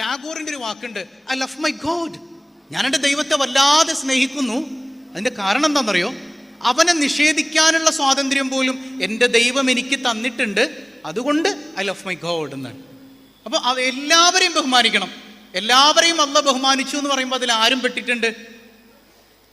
ടാഗോറിന്റെ ഒരു വാക്കുണ്ട് ഐ ലവ് മൈ ഗോഡ് ഞാൻ എന്റെ ദൈവത്തെ വല്ലാതെ സ്നേഹിക്കുന്നു. അതിന്റെ കാരണം എന്താണെന്നറിയോ? അവനെ നിഷേധിക്കാനുള്ള സ്വാതന്ത്ര്യം പോലും എന്റെ ദൈവം എനിക്ക് തന്നിട്ടുണ്ട്. അതുകൊണ്ട് ഐ ലവ് മൈ ഗോഡ് എന്നാണ് അപ്പോൾ അവ എല്ലാവരെയും ബഹുമാനിക്കണം. എല്ലാവരെയും അല്ല ബഹുമാനിച്ചു എന്ന് പറയുമ്പോൾ അതിൽ ആരും പെട്ടിട്ടുണ്ട്?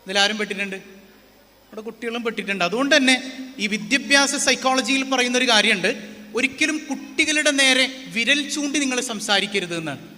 ഇതിലാരും പെട്ടിട്ടുണ്ട്? അവിടെ കുട്ടികളും പെട്ടിട്ടുണ്ട്. അതുകൊണ്ട് തന്നെ ഈ വിദ്യാഭ്യാസ സൈക്കോളജിയിൽ പറയുന്ന ഒരു കാര്യമുണ്ട്. ഒരിക്കലും കുട്ടികളുടെ നേരെ വിരൽ ചൂണ്ടി നിങ്ങൾ സംസാരിക്കരുത് എന്നാണ്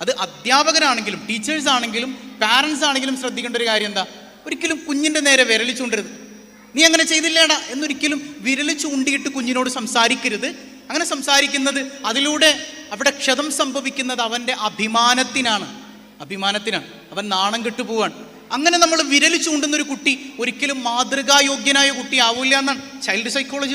അത് അധ്യാപകരാണെങ്കിലും ടീച്ചേഴ്സ് ആണെങ്കിലും പാരൻസ് ആണെങ്കിലും ശ്രദ്ധിക്കേണ്ട ഒരു കാര്യം എന്താ? ഒരിക്കലും കുഞ്ഞിന്റെ നേരെ വിരൽ ചൂണ്ടരുത്. നീ അങ്ങനെ ചെയ്തില്ലേടാ? എന്നൊരിക്കലും വിരൽ ചൂണ്ടിയിട്ട് കുഞ്ഞിനോട് സംസാരിക്കരുത്. അങ്ങനെ സംസാരിക്കുന്നത് അതിലൂടെ അവിടെ ക്ഷതം സംഭവിക്കുന്നത് അവന്റെ അഭിമാനത്തിനാണ്. അഭിമാനത്തിനാണ്. അവൻ നാണം കെട്ടു പോവാണ്. അങ്ങനെ നമ്മൾ വിരൽ ചൂണ്ടുന്ന ഒരു കുട്ടി ഒരിക്കലും മാതൃകായോഗ്യനായ കുട്ടി ആവില്ല എന്നാണ്. ചൈൽഡ് സൈക്കോളജി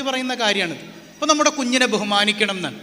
പറയുന്ന കാര്യമാണ് അപ്പോൾ നമ്മുടെ കുഞ്ഞിനെ ബഹുമാനിക്കണം എന്നാണ്.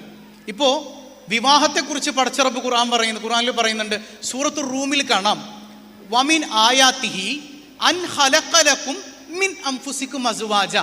ഇപ്പോൾ വിവാഹത്തെക്കുറിച്ച് പടച്ചിറപ്പ് ഖുർആൻ പറയുന്നു. ഖുർആനിൽ പറയുന്നുണ്ട് സൂറത്തു റൂമിൽ കാണാം. വമിൻ ആയാത്തിഹി അൻ ഹലക്കലക്കും മിൻ അംഫുസിക്കും അസുവാജ.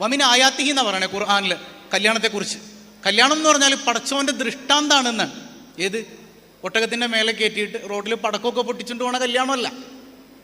വമിൻ ആയാത്തിഹി എന്നാ പറയണേ ഖുർആനിൽ കല്യാണത്തെക്കുറിച്ച്. കല്യാണം എന്ന് പറഞ്ഞാൽ പടച്ചോന്റെ ദൃഷ്ടാന്താണെന്ന്. ഏത്? ഒട്ടകത്തിന്റെ മേലെ കയറ്റിയിട്ട് റോഡിൽ പടക്കമൊക്കെ പൊട്ടിച്ചുകൊണ്ട് പോണ കല്യാണമല്ല.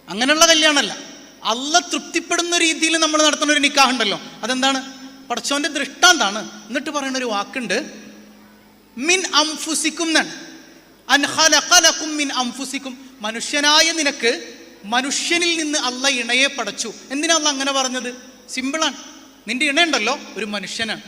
അങ്ങനെയുള്ള കല്യാണമല്ല. അല്ല തൃപ്തിപ്പെടുന്ന രീതിയിൽ നമ്മൾ നടത്തുന്ന ഒരു നിക്കാഹുണ്ടല്ലോ. അതെന്താണ്? പടച്ചോന്റെ ദൃഷ്ടാന്താണ്. എന്നിട്ട് പറയുന്ന ഒരു വാക്കുണ്ട് മിൻ അംഫുസിക്കും മിൻ അംഫുസിക്കും. മനുഷ്യനായ നിനക്ക് മനുഷ്യനിൽ നിന്ന് അല്ല ഇണയെ പടച്ചു. എന്തിനാ അല്ല അങ്ങനെ പറഞ്ഞത്? സിമ്പിളാണ് നിന്റെ ഇണയുണ്ടല്ലോ ഒരു മനുഷ്യനാണ്.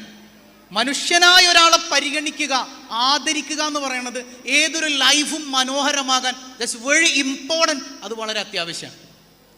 മനുഷ്യനായ ഒരാളെ പരിഗണിക്കുക ആദരിക്കുക എന്ന് പറയുന്നത് ഏതൊരു ലൈഫും മനോഹരമാകാൻ ദറ്റ്സ് വെരി ഇമ്പോർട്ടന്റ് അത് വളരെ അത്യാവശ്യമാണ്.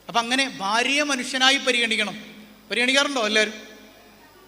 അപ്പം അങ്ങനെ ഭാര്യയെ മനുഷ്യനായി പരിഗണിക്കണം. പരിഗണിക്കാറുണ്ടോ എല്ലാവരും?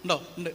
ഉണ്ടോ? ഉണ്ട്.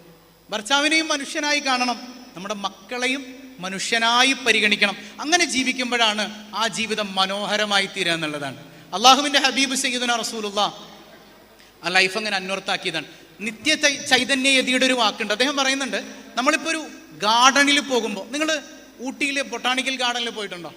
ഭർത്താവിനെയും മനുഷ്യനായി കാണണം. നമ്മുടെ മക്കളെയും മനുഷ്യനായി പരിഗണിക്കണം. അങ്ങനെ ജീവിക്കുമ്പോഴാണ് ആ ജീവിതം മനോഹരമായി തീരുക എന്നുള്ളതാണ്. അള്ളാഹുവിന്റെ ഹബീബ് സയ്യിദുന റസൂലുള്ള. ആ ലൈഫ് അങ്ങനെ അന്വർത്ഥാക്കിയതാണ് നിത്യ ചൈതന്യയതിയുടെ ചൈതന്യ യതിയുടെ ഒരു വാക്കുണ്ട്. അദ്ദേഹം പറയുന്നുണ്ട് നമ്മളിപ്പോൾ ഒരു ഗാർഡനിൽ പോകുമ്പോൾ നിങ്ങൾ ഊട്ടിയിലെ ബൊട്ടാണിക്കൽ ഗാർഡനിൽ പോയിട്ടുണ്ടോ?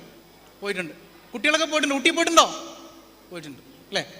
പോയിട്ടുണ്ട്. കുട്ടികളൊക്കെ പോയിട്ടുണ്ട്. ഊട്ടി പോയിട്ടുണ്ടോ? പോയിട്ടുണ്ട്. അല്ലേ?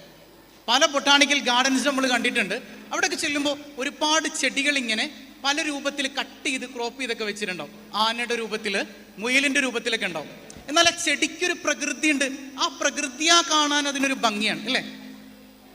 പല ബൊട്ടാണിക്കൽ ഗാർഡൻസ് നമ്മൾ കണ്ടിട്ടുണ്ട്. അവിടെയൊക്കെ ചെല്ലുമ്പോൾ ഒരുപാട് ചെടികൾ ഇങ്ങനെ പല രൂപത്തിൽ കട്ട് ചെയ്ത് ക്രോപ്പ് ചെയ്തൊക്കെ വെച്ചിട്ടുണ്ടാവും. ആനയുടെ രൂപത്തിൽ മുയലിന്റെ രൂപത്തിലൊക്കെ ഉണ്ടാവും. എന്നാൽ ആ ചെടിക്കൊരു പ്രകൃതിയുണ്ട്. ആ പ്രകൃതിയാ കാണാൻ അതിനൊരു ഭംഗിയാണ് അല്ലേ?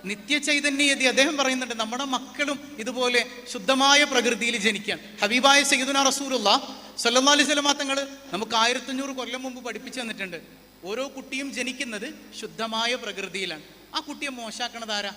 നിത്യചൈതന്യയതി അദ്ദേഹം പറയുന്നുണ്ട് നമ്മുടെ മക്കളും ഇതുപോലെ ശുദ്ധമായ പ്രകൃതിയിൽ ജനിക്കാൻ ഹബീബായ സയ്യിദുന റസൂലുള്ള സല്ലല്ലാഹു അലൈഹി സ്വലമാ തങ്ങൾ നമുക്ക് ആയിരത്തഞ്ഞൂറ് കൊല്ലം മുമ്പ് പഠിപ്പിച്ചു തന്നിട്ടുണ്ട്. ഓരോ കുട്ടിയും ജനിക്കുന്നത് ശുദ്ധമായ പ്രകൃതിയിലാണ്. ആ കുട്ടിയെ മോശാക്കണത് ആരാ?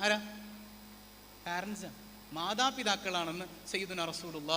ആരാ? പാരൻസ് മാതാപിതാക്കളാണെന്ന് സയ്യിദുന റസൂലുള്ള.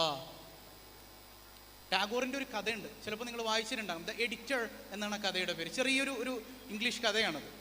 ടാഗോറിന്റെ ഒരു കഥയുണ്ട്. ചിലപ്പോൾ നിങ്ങൾ വായിച്ചിട്ടുണ്ടാകും. ദ എഡിറ്റർ എന്നാണ് കഥയുടെ പേര്. ചെറിയൊരു ഒരു ഇംഗ്ലീഷ് കഥയാണത്.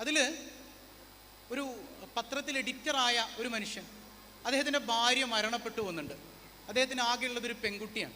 അതിൽ ഒരു പത്രത്തിൽ എഡിറ്ററായ ഒരു മനുഷ്യൻ അദ്ദേഹത്തിന്റെ ഭാര്യ മരണപ്പെട്ടു വന്നിട്ടുണ്ട് അദ്ദേഹത്തിന് ആകെയുള്ളതൊരു പെൺകുട്ടിയാണ്.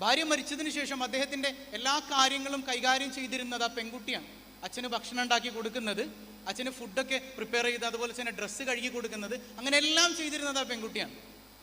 ഭാര്യ മരിച്ചതിന് ശേഷം അദ്ദേഹത്തിന്റെ എല്ലാ കാര്യങ്ങളും കൈകാര്യം ചെയ്തിരുന്നത് ആ പെൺകുട്ടിയാണ്. അച്ഛന് ഭക്ഷണം ഉണ്ടാക്കി കൊടുക്കുന്നത് അച്ഛന് ഫുഡൊക്കെ പ്രിപ്പയർ ചെയ്ത് അതുപോലെ തന്നെ ഡ്രസ്സ് കഴുകി കൊടുക്കുന്നത്. അങ്ങനെ എല്ലാം ചെയ്തിരുന്നത് ആ പെൺകുട്ടിയാണ്.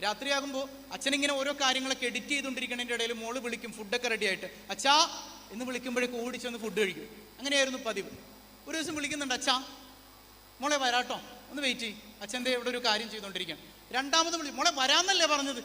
രാത്രിയാകുമ്പോൾ അച്ഛനിങ്ങനെ ഓരോ കാര്യങ്ങളൊക്കെ എഡിറ്റ് ചെയ്തുകൊണ്ടിരിക്കുന്നതിന്റെ ഇടയിൽ മോൾ വിളിക്കും ഫുഡൊക്കെ റെഡി ആയിട്ട്. അച്ഛാ എന്ന് വിളിക്കുമ്പോഴേക്ക് ഓടിച്ചൊന്ന് ഫുഡ് കഴിക്കും. അങ്ങനെയായിരുന്നു പതിവ്. ഒരു ദിവസം വിളിക്കുന്നുണ്ട് അച്ഛാ മോളെ വരാട്ടോ. ഒന്ന് വെയിറ്റ് ചെയ്യും. അച്ഛന്റെ ഇവിടെ ഒരു കാര്യം ചെയ്തുകൊണ്ടിരിക്കുകയാണ്. രണ്ടാമത് വിളി മോളെ വരാന്നല്ലേ പറഞ്ഞത്?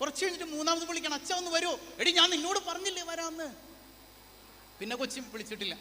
കുറച്ച് കഴിഞ്ഞിട്ട് മൂന്നാമത് വിളിക്കണം അച്ഛ ഒന്ന് വരുമോ എടി ഞാൻ നിന്നോട് പറഞ്ഞില്ലേ വരാമെന്ന് പിന്നെ കൊച്ചി വിളിച്ചിട്ടില്ല.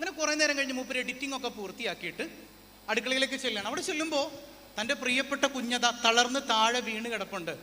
അങ്ങനെ കുറേ നേരം കഴിഞ്ഞ് മൂപ്പര് എഡിറ്റിംഗ് ഒക്കെ പൂർത്തിയാക്കിയിട്ട് അടുക്കളയിലേക്ക് ചെല്ലണം. അവിടെ ചെല്ലുമ്പോൾ തന്റെ പ്രിയപ്പെട്ട കുഞ്ഞത തളർന്ന് താഴെ വീണ് കിടപ്പുണ്ട്.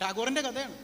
ടാഗോറിന്റെ കഥയാണ്.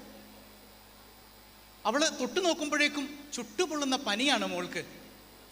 അവൾ തൊട്ടു നോക്കുമ്പോഴേക്കും ചുട്ടുപൊള്ളുന്ന പനിയാണ് മോൾക്ക്.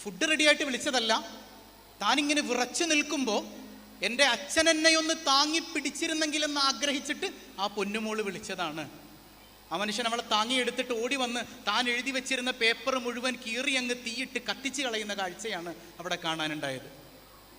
ഫുഡ് റെഡിയായിട്ട് വിളിച്ചതല്ല. താനിങ്ങനെ വിറച്ചു നിൽക്കുമ്പോൾ എന്റെ അച്ഛൻ എന്നെ ഒന്ന് താങ്ങി പിടിച്ചിരുന്നെങ്കിലെന്ന് ആഗ്രഹിച്ചിട്ട് ആ പൊന്നുമോൾ വിളിച്ചതാണ്. ആ മനുഷ്യൻ അവളെ താങ്ങി എടുത്തിട്ട് ഓടി വന്ന് താൻ എഴുതി വെച്ചിരുന്ന പേപ്പർ മുഴുവൻ കീറി അങ്ങ് തീയിട്ട് കത്തിച്ച് കളയുന്ന കാഴ്ചയാണ് അവിടെ കാണാനുണ്ടായത്.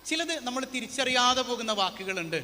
ചിലത് നമ്മൾ തിരിച്ചറിയാതെ പോകുന്ന വാക്കുകളുണ്ട്.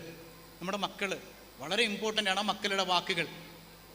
നമ്മുടെ മക്കൾ വളരെ ഇമ്പോർട്ടന്റ് ആണ് ആ മക്കളുടെ വാക്കുകൾ.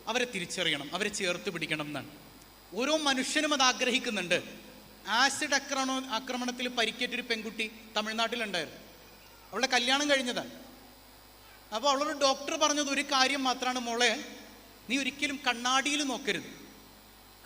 അവരെ തിരിച്ചറിയണം അവരെ ചേർത്ത് പിടിക്കണം എന്നാണ്. ഓരോ മനുഷ്യനും അത് ആഗ്രഹിക്കുന്നുണ്ട്. ആസിഡ് ആക്രമണ ആക്രമണത്തിൽ പരിക്കേറ്റൊരു പെൺകുട്ടി തമിഴ്നാട്ടിലുണ്ടായിരുന്നു. അവളുടെ കല്യാണം കഴിഞ്ഞതാണ്. അപ്പോൾ അവളൊരു ഡോക്ടർ പറഞ്ഞത് ഒരു കാര്യം മാത്രമാണ് മോളെ നീ ഒരിക്കലും കണ്ണാടിയിൽ നോക്കരുത്.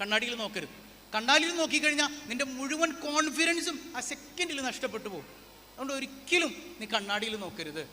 കണ്ണാടിയിൽ നോക്കരുത്. കണ്ണാടിയിൽ നോക്കിക്കഴിഞ്ഞാൽ നിന്റെ മുഴുവൻ കോൺഫിഡൻസും ആ സെക്കൻഡിൽ നഷ്ടപ്പെട്ടു പോകും. അതുകൊണ്ട് ഒരിക്കലും നീ കണ്ണാടിയിൽ നോക്കരുത്.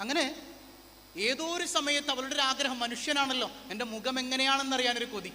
അങ്ങനെ ഏതോ ഒരു സമയത്ത് അവളുടെ ഒരു ആഗ്രഹം മനുഷ്യനാണല്ലോ എന്റെ മുഖം എങ്ങനെയാണെന്നറിയാനൊരു കൊതി.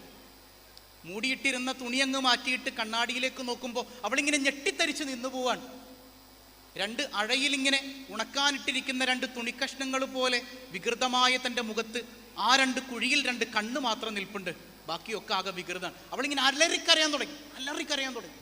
മൂടിയിട്ടിരുന്ന തുണി അങ്ങ് മാറ്റിയിട്ട് കണ്ണാടിയിലേക്ക് നോക്കുമ്പോൾ അവളിങ്ങനെ ഞെട്ടിത്തരിച്ച് നിന്നു പോവാണ്. രണ്ട് അഴയിലിങ്ങനെ ഉണക്കാനിട്ടിരിക്കുന്ന രണ്ട് തുണിക്കഷ്ണങ്ങൾ പോലെ വികൃതമായ തന്റെ മുഖത്ത് ആ രണ്ട് കുഴിയിൽ രണ്ട് കണ്ണ് മാത്രം നിൽപ്പുണ്ട്. ബാക്കിയൊക്കെ ആകെ വികൃതാണ് അവളിങ്ങനെ അലറിക്കറിയാൻ തുടങ്ങി. അലറിക്കറിയാൻ തുടങ്ങി.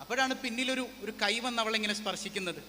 അപ്പോഴാണ് പിന്നിലൊരു ഒരു കൈ വന്ന് അവളിങ്ങനെ സ്പർശിക്കുന്നത്.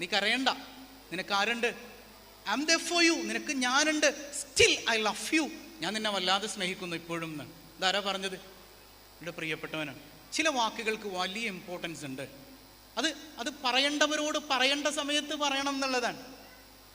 നീ കരയണ്ട. നിനക്ക് ആരുണ്ട്? I am the for you നിനക്ക് ഞാനുണ്ട്. സ്റ്റിൽ ഐ ലവ് യു ഞാൻ നിന്നെ വല്ലാതെ സ്നേഹിക്കുന്നു ഇപ്പോഴും എന്ന്. ഇതാരാ പറഞ്ഞത്? എന്റെ പ്രിയപ്പെട്ടവനാണ്. ചില വാക്കുകൾക്ക് വലിയ ഇമ്പോർട്ടൻസ് ഉണ്ട്. അത് അത് പറയേണ്ടവരോട് പറയേണ്ട സമയത്ത് പറയണം എന്നുള്ളതാണ്.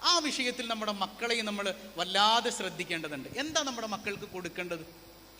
ആ വിഷയത്തിൽ നമ്മുടെ മക്കളെയും നമ്മൾ വല്ലാതെ ശ്രദ്ധിക്കേണ്ടതുണ്ട്. എന്താ നമ്മുടെ മക്കൾക്ക് കൊടുക്കേണ്ടത്?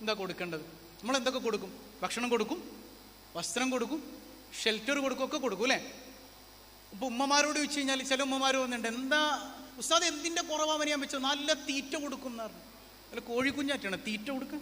എന്താ കൊടുക്കേണ്ടത്? നമ്മൾ എന്തൊക്കെ കൊടുക്കും? ഭക്ഷണം കൊടുക്കും വസ്ത്രം കൊടുക്കും ഷെൽറ്റർ കൊടുക്കും ഒക്കെ കൊടുക്കും അല്ലേ? ഇപ്പൊ ഉമ്മമാരോട് ചോദിച്ചു കഴിഞ്ഞാൽ ചില ഉമ്മമാർ വന്നിട്ടുണ്ട് എന്താ ഉസ്താദ് എന്തിന്റെ കുറവാ മരിയാൻ വെച്ചോ? നല്ല തീറ്റ കൊടുക്കും അല്ല കോഴിക്കുഞ്ഞാറ്റാണ് തീറ്റ കൊടുക്കുക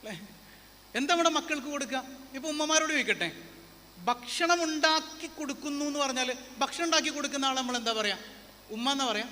അല്ലേ? എന്താ നമ്മുടെ മക്കൾക്ക് കൊടുക്കുക ഇപ്പൊ ഉമ്മമാരോട് ചോദിക്കട്ടെ ഭക്ഷണം ഉണ്ടാക്കി കൊടുക്കുന്നു എന്ന് പറഞ്ഞാൽ ഭക്ഷണം ഉണ്ടാക്കി കൊടുക്കുന്ന ആളെ നമ്മൾ എന്താ പറയാ? ഉമ്മ എന്നാ പറയാ?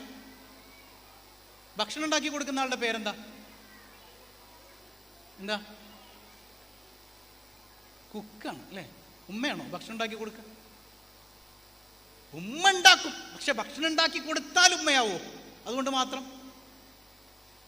ഭക്ഷണം ഉണ്ടാക്കി കൊടുക്കുന്ന ആളുടെ പേരെന്താ? എന്താ? കുക്കാണ് അല്ലേ? ഉമ്മയാണോ ഭക്ഷണം ഉണ്ടാക്കി കൊടുക്കുക ഉമ്മ ഉണ്ടാക്കും പക്ഷെ ഭക്ഷണം ഉണ്ടാക്കി കൊടുത്താൽ ഉമ്മയാവോ? അതുകൊണ്ട് മാത്രം.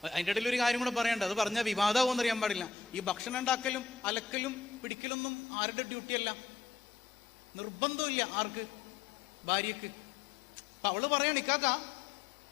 അതിന്റെ ഇടയിൽ ഒരു കാര്യം കൂടെ പറയണ്ട അത് പറഞ്ഞാൽ വിവാദമാവോന്ന് അറിയാൻ പാടില്ല. ഈ ഭക്ഷണം ഉണ്ടാക്കലും അലക്കലും പിടിക്കലൊന്നും ആരുടെ ഡ്യൂട്ടിയല്ല നിർബന്ധമില്ല ആർക്ക്? ഭാര്യക്ക് അപ്പൊ അവൾ പറയണം ഇക്കാക്ക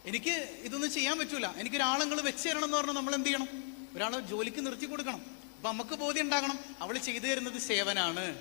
എനിക്ക് ഇതൊന്നും ചെയ്യാൻ പറ്റൂല. എനിക്ക് ഒരാളങ്ങൾ വെച്ച് തരണം എന്ന് പറഞ്ഞാൽ നമ്മൾ എന്ത് ചെയ്യണം? ഒരാളെ ജോലിക്ക് നിർത്തി കൊടുക്കണം. അപ്പൊ നമുക്ക് ബോധ്യം ഉണ്ടാകണം. അവൾ ചെയ്തു തരുന്നത് സേവനാണ്.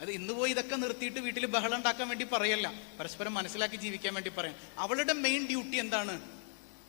അത് ഇന്ന് പോയി ഇതൊക്കെ നിർത്തിയിട്ട് വീട്ടിൽ ബഹളം ഉണ്ടാക്കാൻ വേണ്ടി പറയല്ല. പരസ്പരം മനസ്സിലാക്കി ജീവിക്കാൻ വേണ്ടി പറയാം. അവളുടെ മെയിൻ ഡ്യൂട്ടി എന്താണ്?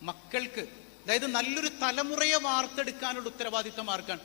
മക്കൾക്ക് അതായത് നല്ലൊരു തലമുറയെ വാർത്തെടുക്കാനുള്ള ഉത്തരവാദിത്വം ആർക്കാണ്?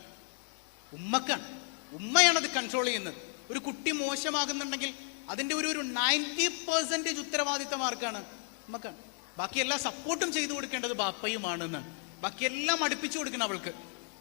ഉമ്മക്കാണ്. ഉമ്മയാണ് അത് കൺട്രോൾ ചെയ്യുന്നത്. ഒരു കുട്ടി മോശമാകുന്നുണ്ടെങ്കിൽ അതിന്റെ ഒരു ഒരു നയന്റി പെർസെന്റേജ് ഉത്തരവാദിത്തം ആർക്കാണ് നമുക്കാണ് ബാക്കിയെല്ലാം സപ്പോർട്ടും ചെയ്തു കൊടുക്കേണ്ടത് ബാപ്പയുമാണെന്ന്. ബാക്കിയെല്ലാം അടുപ്പിച്ചു കൊടുക്കണം അവൾക്ക്.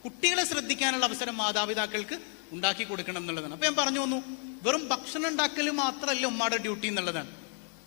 കുട്ടികളെ ശ്രദ്ധിക്കാനുള്ള അവസരം മാതാപിതാക്കൾക്ക് ഉണ്ടാക്കി കൊടുക്കണം എന്നുള്ളതാണ്. അപ്പൊ ഞാൻ പറഞ്ഞു വന്നു വെറും ഭക്ഷണം ഉണ്ടാക്കൽ മാത്രമല്ല ഉമ്മയുടെ ഡ്യൂട്ടി എന്നുള്ളതാണ്.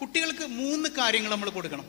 കുട്ടികൾക്ക് മൂന്ന് കാര്യങ്ങൾ നമ്മൾ കൊടുക്കണം.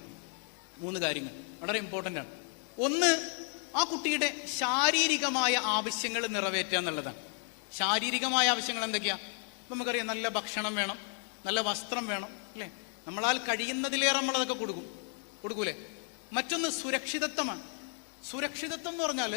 മൂന്ന് കാര്യങ്ങൾ വളരെ ഇമ്പോർട്ടന്റ് ആണ്. ഒന്ന് ആ കുട്ടിയുടെ ശാരീരികമായ ആവശ്യങ്ങൾ നിറവേറ്റുക എന്നുള്ളതാണ്. ശാരീരികമായ ആവശ്യങ്ങൾ എന്തൊക്കെയാ? നമുക്കറിയാം നല്ല ഭക്ഷണം വേണം. നല്ല വസ്ത്രം വേണം അല്ലേ? നമ്മളാൽ കഴിയുന്നതിലേറെ നമ്മൾ അതൊക്കെ കൊടുക്കും. കൊടുക്കൂലേ? മറ്റൊന്ന് സുരക്ഷിതത്വമാണ്. സുരക്ഷിതത്വം എന്ന് പറഞ്ഞാൽ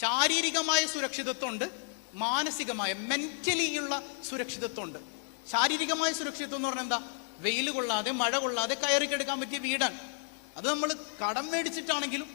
ശാരീരികമായ സുരക്ഷിതത്വം ഉണ്ട് മാനസികമായ മെന്റലി ഉള്ള സുരക്ഷിതത്വം ഉണ്ട് ശാരീരികമായ സുരക്ഷിതത്വം എന്ന് പറഞ്ഞാൽ എന്താ? വെയിൽ കൊള്ളാതെ മഴ കൊള്ളാതെ കയറി കെടുക്കാൻ പറ്റിയ വീടാണ്. അത് നമ്മൾ കടം മേടിച്ചിട്ടാണെങ്കിലും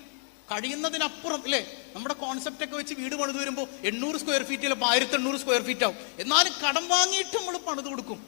കഴിയുന്നതിനപ്പുറം അല്ലേ? നമ്മുടെ കോൺസെപ്റ്റ് ഒക്കെ വെച്ച് വീട് പണിത് വരുമ്പോൾ എണ്ണൂറ് സ്ക്വയർ ഫീറ്റ് ചിലപ്പോൾ ആയിരത്തി എണ്ണൂറ് സ്ക്വയർ ഫീറ്റ് ആവും. എന്നാലും കടം വാങ്ങിയിട്ട് നമ്മൾ പണിത് കൊടുക്കും.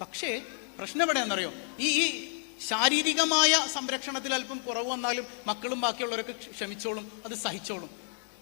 പക്ഷേ പ്രശ്നം എവിടെയാണെന്നറിയോ? ഈ ഈ ശാരീരികമായ സംരക്ഷണത്തിൽ അല്പം കുറവ് വന്നാലും മക്കളും ബാക്കിയുള്ളവരൊക്കെ ക്ഷമിച്ചോളും അത് സഹിച്ചോളും.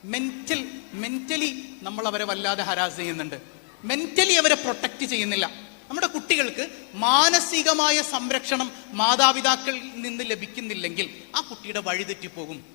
മെന്റൽ മെന്റലി നമ്മൾ അവരെ വല്ലാതെ ഹരാസ് ചെയ്യുന്നുണ്ട്. മെന്റലി അവരെ പ്രൊട്ടക്റ്റ് ചെയ്യുന്നില്ല. നമ്മുടെ കുട്ടികൾക്ക് മാനസികമായ സംരക്ഷണം മാതാപിതാക്കളിൽ നിന്ന് ലഭിക്കുന്നില്ലെങ്കിൽ ആ കുട്ടിയുടെ വഴിതെറ്റിപ്പോകും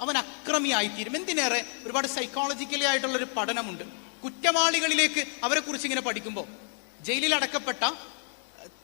അവൻ അക്രമിയായിത്തീരും. എന്തിനേറെ? ഒരുപാട് സൈക്കോളജിക്കലി ആയിട്ടുള്ള ഒരു പഠനമുണ്ട്. കുറ്റവാളികളിലേക്ക് അവരെ കുറിച്ച് ഇങ്ങനെ പഠിക്കുമ്പോൾ ജയിലിൽ അടക്കപ്പെട്ട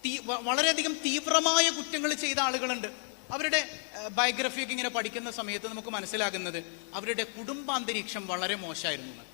തീ- വളരെയധികം തീവ്രമായ കുറ്റങ്ങൾ ചെയ്ത ആളുകളുണ്ട്. അവരുടെ ബയോഗ്രഫിയൊക്കെ ഇങ്ങനെ പഠിക്കുന്ന സമയത്ത് നമുക്ക് മനസ്സിലാകുന്നത് അവരുടെ കുടുംബാന്തരീക്ഷം വളരെ മോശമായിരുന്നു.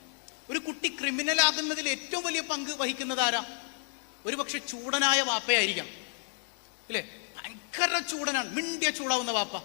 ഒരു കുട്ടി ക്രിമിനൽ ആകുന്നതിൽ ഏറ്റവും വലിയ പങ്ക് വഹിക്കുന്നത് ആരാ? ഒരുപക്ഷെ ചൂടനായ വാപ്പയായിരിക്കാം. ഇല്ലേ ഭയങ്കര ചൂടനാണ് മിണ്ടിയ ചൂടാവുന്ന വാപ്പ.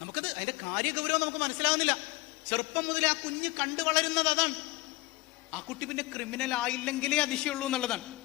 നമുക്കത് അതിന്റെ കാര്യഗൗരവം നമുക്ക് മനസ്സിലാകുന്നില്ല ചെറുപ്പം മുതലേ ആ കുഞ്ഞ് കണ്ടു വളരുന്നത് അതാണ്. ആ കുട്ടി പിന്നെ ക്രിമിനൽ ആയില്ലെങ്കിലേ അതിശയുള്ളൂ എന്നുള്ളതാണ്.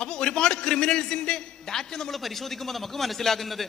അപ്പോൾ ഒരുപാട് ക്രിമിനൽസിന്റെ ഡാറ്റ നമ്മൾ പരിശോധിക്കുമ്പോൾ നമുക്ക് മനസ്സിലാകുന്നത്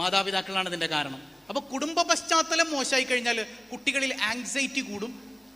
മാതാപിതാക്കളാണ് ഇതിന്റെ കാരണം. അപ്പോൾ കുടുംബ പശ്ചാത്തലം മോശമായി കഴിഞ്ഞാൽ കുട്ടികളിൽ ആങ്സൈറ്റി കൂടും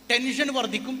ടെൻഷൻ വർദ്ധിക്കും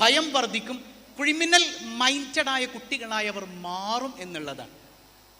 ഭയം വർദ്ധിക്കും ക്രിമിനൽ മൈൻഡായ കുട്ടികളായവർ മാറും എന്നുള്ളതാണ്.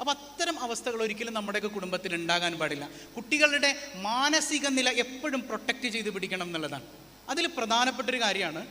അപ്പൊ അത്തരം അവസ്ഥകൾ ഒരിക്കലും നമ്മുടെയൊക്കെ കുടുംബത്തിൽ ഉണ്ടാകാൻ പാടില്ല. കുട്ടികളുടെ മാനസിക നില എപ്പോഴും പ്രൊട്ടക്റ്റ് ചെയ്ത് പിടിക്കണം എന്നുള്ളതാണ്. അതിൽ പ്രധാനപ്പെട്ട ഒരു കാര്യമാണ്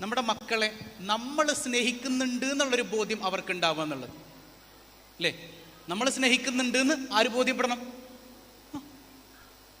നമ്മുടെ മക്കളെ നമ്മൾ സ്നേഹിക്കുന്നുണ്ട് എന്നുള്ളൊരു ബോധ്യം അവർക്ക് ഉണ്ടാവുക എന്നുള്ളത്. അല്ലേ നമ്മൾ സ്നേഹിക്കുന്നുണ്ട് എന്ന് ആര് ബോധ്യപ്പെടണം?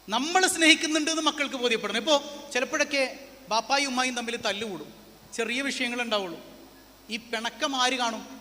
നമ്മൾ സ്നേഹിക്കുന്നുണ്ട് എന്ന് മക്കൾക്ക് ബോധ്യപ്പെടണം. ഇപ്പോൾ ചിലപ്പോഴൊക്കെ ബാപ്പായും ഉമ്മായും തമ്മിൽ തല്ലുകൂടും. ചെറിയ വിഷയങ്ങൾ ഉണ്ടാവുള്ളൂ. ഈ പിണക്കം ആര് കാണും?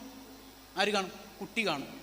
ആര് കാണും? കുട്ടി കാണും.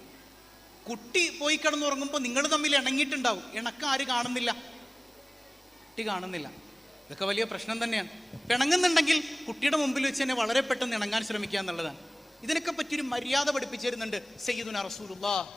കുട്ടി പോയി കിടന്നുറങ്ങുമ്പോൾ നിങ്ങൾ തമ്മിൽ ഇണങ്ങിയിട്ടുണ്ടാവും. ഇണക്കം ആര് കാണുന്നില്ല? കുട്ടി കാണുന്നില്ല. ഇതൊക്കെ വലിയ പ്രശ്നം തന്നെയാണ്. പിണങ്ങുന്നുണ്ടെങ്കിൽ കുട്ടിയുടെ മുമ്പിൽ വെച്ച് തന്നെ വളരെ പെട്ടെന്ന് ഇണങ്ങാൻ ശ്രമിക്കുക എന്നുള്ളതാണ്. ഇതിനൊക്കെ പറ്റിയൊരു മര്യാദ പഠിപ്പിച്ചിരുന്നുണ്ട് സയ്യിദുന റസൂലുള്ളാ.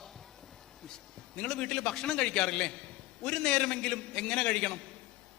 നിങ്ങൾ വീട്ടിൽ ഭക്ഷണം കഴിക്കാറില്ലേ? ഒരു നേരമെങ്കിലും എങ്ങനെ കഴിക്കണം?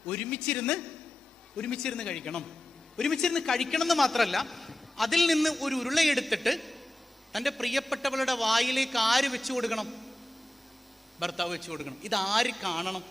ഒരുമിച്ചിരുന്ന് ഒരുമിച്ചിരുന്ന് കഴിക്കണം. ഒരുമിച്ചിരുന്ന് കഴിക്കണം എന്ന് മാത്രമല്ല അതിൽ നിന്ന് ഒരു ഉരുളയെടുത്തിട്ട് തന്റെ പ്രിയപ്പെട്ടവളുടെ വായിലേക്ക് ആര് വെച്ചു കൊടുക്കണം? ഭർത്താവ് വെച്ചു കൊടുക്കണം. ഇതാര് കാണണം?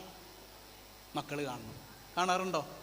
മക്കൾ കാണണം. കാണാറുണ്ടോ?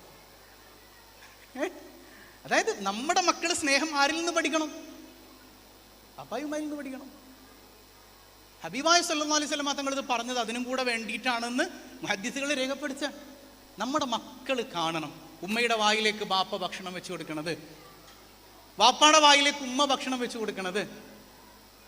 അതായത് നമ്മുടെ മക്കൾ സ്നേഹം ആരിൽ നിന്ന് പഠിക്കണം? അപ്പായുമാരിൽ നിന്ന് പഠിക്കണം. ഹബീബായ സല്ലാ അലൈഹി സ്വലമ തങ്ങൾ ഇത് പറഞ്ഞത് അതിനും കൂടെ വേണ്ടിയിട്ടാണെന്ന് മഹദ്യസുകൾ രേഖപ്പെടുത്ത നമ്മുടെ മക്കൾ കാണണം. ഉമ്മയുടെ വായിലേക്ക് ബാപ്പ ഭക്ഷണം വെച്ച് കൊടുക്കണത്. വാപ്പാടെ വായിലേക്ക് ഉമ്മ ഭക്ഷണം വെച്ച് കൊടുക്കണത്.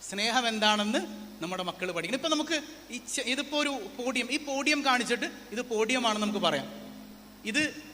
സ്നേഹം എന്താണെന്ന് നമ്മുടെ മക്കൾ പഠിക്കണം. ഇപ്പം നമുക്ക് ഇതിപ്പോ ഒരു പോഡിയം ഈ പോഡിയം കാണിച്ചിട്ട് ഇത് പോഡിയമാണെന്ന് നമുക്ക് പറയാം. ഇത്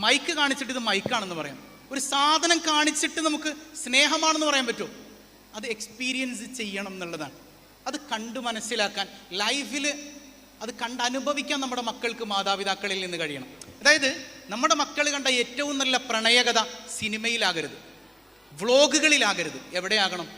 മൈക്ക് കാണിച്ചിട്ട് ഇത് മൈക്കാണെന്ന് പറയാം. ഒരു സാധനം കാണിച്ചിട്ട് നമുക്ക് സ്നേഹമാണെന്ന് പറയാൻ പറ്റുമോ അത് എക്സ്പീരിയൻസ് ചെയ്യണം എന്നുള്ളതാണ്. അത് കണ്ട് മനസ്സിലാക്കാൻ ലൈഫിൽ അത് കണ്ട് അനുഭവിക്കാൻ നമ്മുടെ മക്കൾക്ക് മാതാപിതാക്കളിൽ നിന്ന് കഴിയണം. അതായത് നമ്മുടെ മക്കൾ കണ്ട ഏറ്റവും നല്ല പ്രണയകഥ സിനിമയിലാകരുത്. വ്ളോഗുകളിലാകരുത്. എവിടെയാകണം?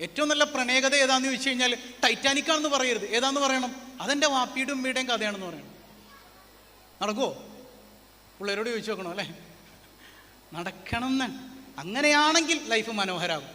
ഏറ്റവും നല്ല പ്രണയകഥ ഏതാന്ന് ചോദിച്ചു കഴിഞ്ഞാൽ ടൈറ്റാനിക്കാണെന്ന് പറയരുത്. ഏതാന്ന് പറയണം? അതെന്റെ വാപ്പിയുടെ ഉമ്മയുടെയും കഥയാണെന്ന് പറയണം. നടക്കുമോ പിള്ളേരോട് ചോദിച്ചു നോക്കണം അല്ലേ? നടക്കണം എന്ന് അങ്ങനെയാണെങ്കിൽ ലൈഫ് മനോഹരാകും.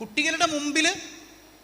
കുട്ടികളുടെ മുമ്പിൽ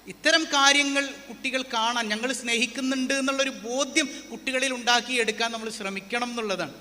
ഇത്തരം കാര്യങ്ങൾ കുട്ടികൾ കാണാൻ ഞങ്ങൾ സ്നേഹിക്കുന്നുണ്ട് എന്നുള്ളൊരു ബോധ്യം കുട്ടികളിൽ ഉണ്ടാക്കിയെടുക്കാൻ നമ്മൾ ശ്രമിക്കണം എന്നുള്ളതാണ്.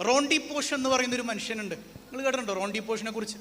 റോണ്ടി പോഷ് എന്ന് പറയുന്ന ഒരു മനുഷ്യനുണ്ട്. നിങ്ങൾ കേട്ടിട്ടുണ്ടോ റോണ്ടി പോഷിനെ കുറിച്ച്?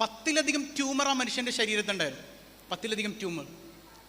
പത്തിലധികം ട്യൂമർ ആ മനുഷ്യന്റെ ശരീരത്തുണ്ടായിരുന്നു പത്തിലധികം ട്യൂമർ.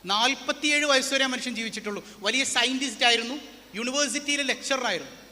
നാൽപ്പത്തിയേഴ് വയസ്സുവരെ ആ മനുഷ്യൻ ജീവിച്ചിട്ടുള്ളൂ. വലിയ സയന്റിസ്റ്റ് ആയിരുന്നു. യൂണിവേഴ്സിറ്റിയിലെ ലെക്ചറായിരുന്നു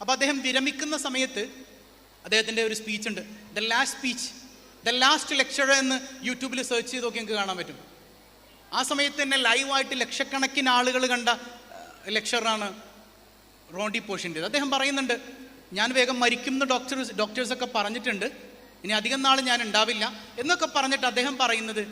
അപ്പോൾ അദ്ദേഹം വിരമിക്കുന്ന സമയത്ത് അദ്ദേഹത്തിന്റെ ഒരു സ്പീച്ച് ഉണ്ട്. The last speech the last lecture എന്ന് യൂട്യൂബിൽ സെർച്ച് ചെയ്ത് നോക്കി നിങ്ങൾക്ക് കാണാൻ പറ്റും. ആ സമയത്ത് തന്നെ ലൈവായിട്ട് ലക്ഷക്കണക്കിന് ആളുകൾ കണ്ട ലെക്ചറാണ് റോണ്ടി പോഷിന്റെ അദ്ദേഹം പറയുന്നുണ്ട് ഞാൻ വേഗം മരിക്കും എന്ന് ഡോക്ടേഴ്സ് ഡോക്ടേഴ്സൊക്കെ പറഞ്ഞിട്ടുണ്ട്. ഇനി അധികം നാൾ ഞാൻ ഉണ്ടാവില്ല. എന്നൊക്കെ പറഞ്ഞിട്ട് അദ്ദേഹം പറയുന്നത്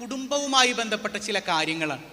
കുടുംബവുമായി ബന്ധപ്പെട്ട ചില കാര്യങ്ങളാണ്.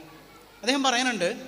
അദ്ദേഹം പറയുന്നുണ്ട്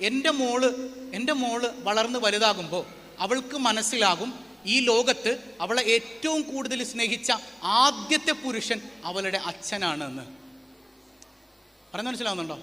എന്റെ മോൾ എന്റെ മോൾ വളർന്ന് വലുതാകുമ്പോൾ അവൾക്ക് മനസ്സിലാകും ഈ ലോകത്ത് അവളെ ഏറ്റവും കൂടുതൽ സ്നേഹിച്ച ആദ്യത്തെ പുരുഷൻ അവളുടെ അച്ഛനാണ് എന്ന് പറയുന്നത് മനസ്സിലാവുന്നുണ്ടോ?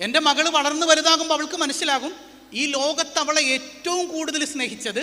എന്റെ മകൾ വളർന്നു വലുതാകുമ്പോൾ അവൾക്ക് മനസ്സിലാകും ഈ ലോകത്ത് അവളെ ഏറ്റവും കൂടുതൽ സ്നേഹിച്ചത്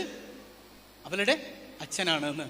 അവളുടെ അച്ഛനാണ് എന്ന്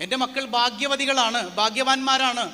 എന്റെ മക്കൾ ഭാഗ്യവതികളാണ് ഭാഗ്യവാന്മാരാണ്.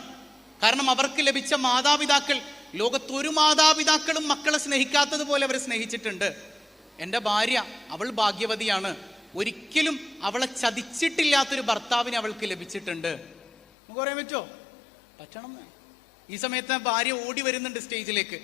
കാരണം അവർക്ക് ലഭിച്ച മാതാപിതാക്കൾ ലോകത്തൊരു മാതാപിതാക്കളും മക്കളെ സ്നേഹിക്കാത്തതുപോലെ അവരെ സ്നേഹിച്ചിട്ടുണ്ട്. എന്റെ ഭാര്യ അവൾ ഭാഗ്യവതിയാണ്. ഒരിക്കലും അവളെ ചതിച്ചിട്ടില്ലാത്തൊരു ഭർത്താവിനെ അവൾക്ക് ലഭിച്ചിട്ടുണ്ട്. നമുക്ക് പറയാൻ പറ്റുമോ? പറ്റണം ഈ സമയത്ത് ഭാര്യ ഓടി വരുന്നുണ്ട് സ്റ്റേജിലേക്ക്.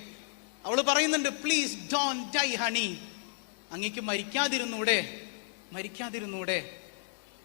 അവൾ പറയുന്നുണ്ട് പ്ലീസ് ഡോൺ ഡൈ ഹണി അങ്ങേക്ക് മരിക്കാതിരുന്നൂടെ മരിക്കാതിരുന്നൂടെ.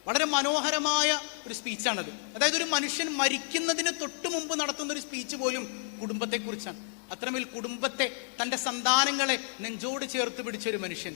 വളരെ മനോഹരമായ ഒരു സ്പീച്ചാണത്. അതായത് ഒരു മനുഷ്യൻ മരിക്കുന്നതിന് തൊട്ട് മുമ്പ് നടത്തുന്ന ഒരു സ്പീച്ച് പോലും കുടുംബത്തെക്കുറിച്ചാണ്. അത്രമേൽ കുടുംബത്തെ തന്റെ സന്താനങ്ങളെ നെഞ്ചോട് ചേർത്ത് പിടിച്ചൊരു മനുഷ്യൻ.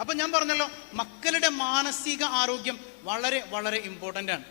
അപ്പൊ ഞാൻ പറഞ്ഞല്ലോ മക്കളുടെ മാനസിക ആരോഗ്യം വളരെ വളരെ ഇമ്പോർട്ടന്റ് ആണ്.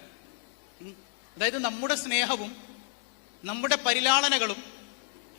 അതായത് നമ്മുടെ സ്നേഹവും നമ്മുടെ പരിലാളനകളും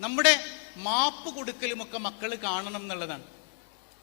നമ്മുടെ മാപ്പ് കൊടുക്കലും ഒക്കെ മക്കൾ കാണണം എന്നുള്ളതാണ്.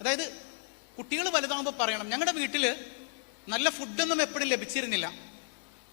അതായത് കുട്ടികൾ വലുതാകുമ്പോൾ പറയണം ഞങ്ങളുടെ വീട്ടിൽ നല്ല ഫുഡൊന്നും എപ്പോഴും ലഭിച്ചിരുന്നില്ല.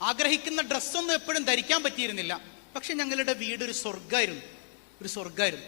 ആഗ്രഹിക്കുന്ന ഡ്രസ്സൊന്നും എപ്പോഴും ധരിക്കാൻ പറ്റിയിരുന്നില്ല. പക്ഷെ ഞങ്ങളുടെ വീടൊരു സ്വർഗമായിരുന്നു ഒരു സ്വർഗമായിരുന്നു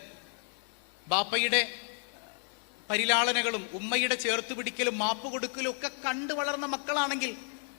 ബാപ്പയുടെ പരിലാളനകളും ഉമ്മയുടെ ചേർത്ത് പിടിക്കലും മാപ്പ് കൊടുക്കലും ഒക്കെ കണ്ടു വളർന്ന മക്കളാണെങ്കിൽ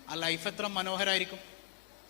ആ ലൈഫ് എത്ര മനോഹരായിരിക്കും.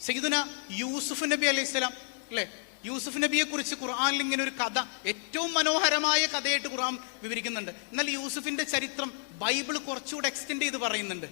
സയ്യിദുന യൂസുഫ് നബി അലൈഹി സ്വലാം അല്ലേ? യൂസുഫ് നബിയെ കുറിച്ച് ഖുർആാനിൽ ഇങ്ങനെ ഒരു കഥ ഏറ്റവും മനോഹരമായ കഥയായിട്ട് ഖുർആൻ വിവരിക്കുന്നുണ്ട്. എന്നാൽ യൂസുഫിന്റെ ചരിത്രം ബൈബിൾ കുറച്ചുകൂടെ എക്സ്റ്റെൻഡ് ചെയ്ത് പറയുന്നുണ്ട്.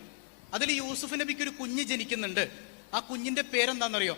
അതിൽ യൂസുഫ് നബിക്ക് ഒരു കുഞ്ഞ് ജനിക്കുന്നുണ്ട്. ആ കുഞ്ഞിന്റെ പേരെന്താണെന്നറിയോ?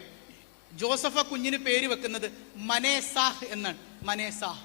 ജോസഫ് കുഞ്ഞിന് പേര് വെക്കുന്നത് മനേസാഹ് എന്നാണ്. മനേസാഹ്.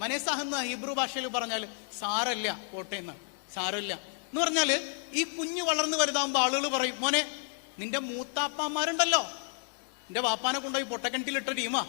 മനേസാഹ് എന്ന് ഹീബ്രു ഭാഷയിൽ പറഞ്ഞാൽ സാരല്ല എന്നാണ് സാരല്ല. എന്ന് പറഞ്ഞാൽ ഈ കുഞ്ഞ് വളർന്നു വലുതാകുമ്പോൾ ആളുകൾ പറയും മോനെ നിന്റെ മൂത്താപ്പാമാരുണ്ടല്ലോ നിന്റെ വാപ്പാനെ കൊണ്ടുപോയി പൊട്ടക്കിണറ്റിലിട്ട ടീമാ.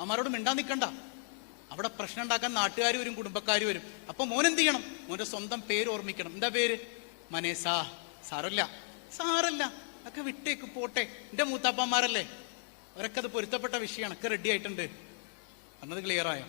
അമ്മാരോട് മിണ്ടാൻ നിൽക്കണ്ട അവിടെ പ്രശ്നം ഉണ്ടാക്കാൻ നാട്ടുകാർ വരും കുടുംബക്കാർ വരും. അപ്പൊ മോൻ എന്ത് ചെയ്യണം? മോന്റെ സ്വന്തം പേര് ഓർമ്മിക്കണം. എന്താ പേര്? മനേസാ സാറല്ല സാറല്ല ഒക്കെ വിട്ടേക്ക് പോട്ടെ. എന്റെ മൂത്താപ്പന്മാരല്ലേ? അവരൊക്കെ അത് പൊരുത്തപ്പെട്ട വിഷയമാണ്. ഒക്കെ റെഡി ആയിട്ടുണ്ട്. എന്നത് ക്ലിയർ ആയോ?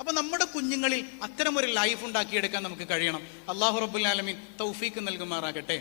അപ്പൊ നമ്മുടെ കുഞ്ഞുങ്ങളിൽ അത്തരം ഒരു ലൈഫ് ഉണ്ടാക്കിയെടുക്കാൻ നമുക്ക് കഴിയണം. അള്ളാഹു റബ്ബുൽ ആലമീൻ തൗഫീക്ക് നൽകുമാറാകട്ടെ.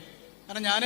കാരണം ഞാൻ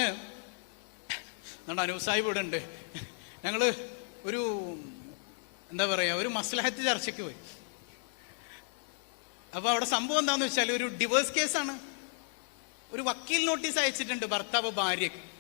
നമ്മുടെ അനൂപ് സാഹിബ് ഇവിടെ ഉണ്ട്. ഞങ്ങൾ ഒരു എന്താ പറയാ ഒരു മസ്ലഹത്ത് ചർച്ചയ്ക്ക് പോയി. അപ്പൊ അവിടെ സംഭവം എന്താന്ന് വെച്ചാൽ ഒരു ഡിവോഴ്സ് കേസാണ് ഒരു വക്കീൽ നോട്ടീസ് അയച്ചിട്ടുണ്ട് ഭർത്താവ് ഭാര്യക്ക്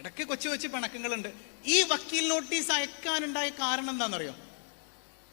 ഇടയ്ക്ക് കൊച്ചു കൊച്ചു പിണക്കങ്ങളുണ്ട്. ഈ വക്കീൽ നോട്ടീസ് അയക്കാനുണ്ടായ കാരണം എന്താണെന്നറിയോ?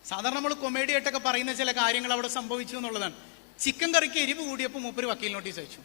സാധാരണ നമ്മൾ കൊമേഡി ആയിട്ടൊക്കെ പറയുന്ന ചില കാര്യങ്ങൾ അവിടെ സംഭവിച്ചു എന്നുള്ളതാണ്. ചിക്കൻ കറിക്ക് എരിവ് കൂടിയപ്പോൾ മൂപ്പര് വക്കീൽ നോട്ടീസ് അയച്ചു.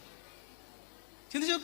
ചിന്തിച്ചു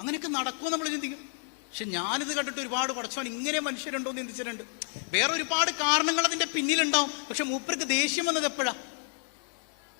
അങ്ങനെയൊക്കെ നടക്കുമോ നമ്മൾ ചിന്തിക്കും. പക്ഷെ ഞാനിത് കണ്ടിട്ട് ഒരുപാട് പടച്ചോൻ ഇങ്ങനെ മനുഷ്യരുണ്ടോ എന്ന് ചിന്തിച്ചിട്ടുണ്ട്. വേറെ ഒരുപാട് കാരണങ്ങൾ അതിന്റെ പിന്നിലുണ്ടാവും. പക്ഷെ മൂപ്പർക്ക് ദേഷ്യം വന്നത് എപ്പോഴാ?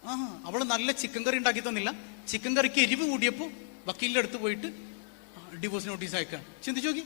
ആ അവൾ നല്ല ചിക്കൻ കറി ഉണ്ടാക്കി തന്നില്ല. ചിക്കൻ കറിക്ക് എരിവ് കൂടിയപ്പോൾ വക്കീലിന്റെ അടുത്ത് പോയിട്ട് ഡിവോഴ്സ് നോട്ടീസ് അയക്കാൻ ചിന്തിച്ചു നോക്കി.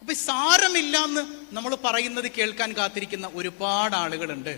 അപ്പൊ സാരമില്ലാന്ന് നമ്മൾ പറയുന്നത് കേൾക്കാൻ കാത്തിരിക്കുന്ന ഒരുപാട് ആളുകളുണ്ട്.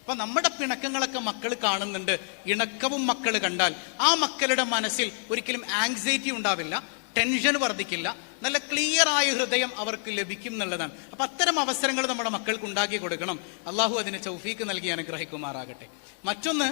അപ്പൊ നമ്മുടെ പിണക്കങ്ങളൊക്കെ മക്കൾ കാണുന്നുണ്ട്. ഇണക്കവും മക്കൾ കണ്ടാൽ ആ മക്കളുടെ മനസ്സിൽ ഒരിക്കലും ആങ്സൈറ്റി ഉണ്ടാവില്ല ടെൻഷൻ വർദ്ധിക്കില്ല. നല്ല ക്ലിയർ ആയ ഹൃദയം അവർക്ക് ലഭിക്കും എന്നുള്ളതാണ്. അപ്പൊ അത്തരം അവസരങ്ങൾ നമ്മുടെ മക്കൾക്ക് ഉണ്ടാക്കി കൊടുക്കണം. അള്ളാഹു അതിനെ ചൗഫീക്ക് നൽകി അനുഗ്രഹിക്കുമാറാകട്ടെ. മറ്റൊന്ന്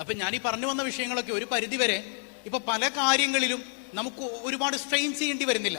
അപ്പൊ ഞാൻ ഈ പറഞ്ഞു വന്ന വിഷയങ്ങളൊക്കെ ഒരു പരിധിവരെ ഇപ്പൊ പല കാര്യങ്ങളിലും നമുക്ക് ഒരുപാട് സ്ട്രെയിൻ ചെയ്യേണ്ടി വരുന്നില്ല.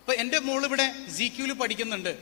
ഇപ്പൊ എന്റെ മോൾ ഇവിടെ ജി ക്യൂൽ പഠിക്കുന്നുണ്ട്.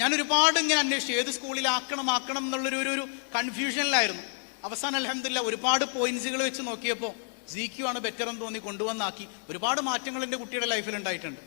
ഞാൻ ഒരുപാട് ഇങ്ങനെ അന്വേഷിച്ചു. ഏത് സ്കൂളിലാക്കണം ആക്കണം എന്നുള്ളൊരു ഒരു ഒരു കൺഫ്യൂഷനിലായിരുന്നു അവസാനം അലഹമില്ല ഒരുപാട് പോയിന്റ്സുകൾ വെച്ച് നോക്കിയപ്പോൾ ജി ക്യു ആണ് ബെറ്റർ എന്ന് തോന്നി കൊണ്ടുവന്നാക്കി. ഒരുപാട് മാറ്റങ്ങൾ എന്റെ കുട്ടിയുടെ ലൈഫിൽ ഉണ്ടായിട്ടുണ്ട്.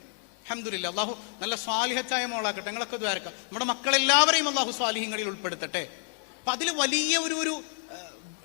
അഹമ്മദില്ല അള്ളാഹു നല്ല സ്വാലിഹത്തായ മോളാക്കട്ടെ. ഞങ്ങളൊക്കെ ദ്വാരക്കാം നമ്മുടെ മക്കളെല്ലാവരെയും അള്ളാഹു സ്വാലിഹ്യങ്ങളിൽ ഉൾപ്പെടുത്തട്ടെ. അപ്പൊ അതിൽ വലിയ ഒരു ഒരു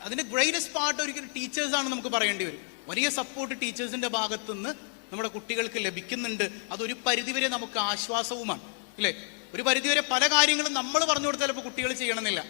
അതിന്റെ ഗ്രേറ്റസ്റ്റ് പാർട്ട് ഒരിക്കലും ടീച്ചേഴ്സാണ് നമുക്ക് പറയേണ്ടി വരും. വലിയ സപ്പോർട്ട് ടീച്ചേഴ്സിന്റെ ഭാഗത്തു നിന്ന് നമ്മുടെ കുട്ടികൾക്ക് ലഭിക്കുന്നുണ്ട്. അതൊരു പരിധിവരെ നമുക്ക് ആശ്വാസവുമാണ്. അല്ലേ? ഒരു പരിധിവരെ പല കാര്യങ്ങളും നമ്മൾ പറഞ്ഞു കൊടുത്താൽ ഇപ്പോൾ കുട്ടികൾ ചെയ്യണമെന്നില്ല.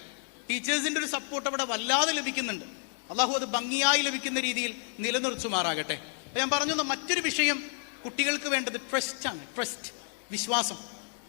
ടീച്ചേഴ്സിന്റെ ഒരു സപ്പോർട്ട് അവിടെ വല്ലാതെ ലഭിക്കുന്നുണ്ട്. അള്ളാഹു അത് ഭംഗിയായി ലഭിക്കുന്ന രീതിയിൽ നിലനിർത്തുമാറാകട്ടെ. ഞാൻ പറഞ്ഞു മറ്റൊരു വിഷയം കുട്ടികൾക്ക് വേണ്ടത് ട്രസ്റ്റ് ആണ്. ട്രസ്റ്റ് വിശ്വാസം.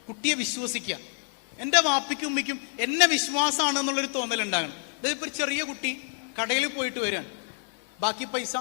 കുട്ടിയെ വിശ്വസിക്കുക. എന്റെ വാപ്പിക്കും ഉമ്മയ്ക്കും എന്നെ വിശ്വാസമാണ് എന്നുള്ളൊരു തോന്നലുണ്ടാകണം. അതായത് ഇപ്പൊ ഒരു ചെറിയ കുട്ടി കടയിൽ പോയിട്ട് വരികയാണ് ബാക്കി പൈസ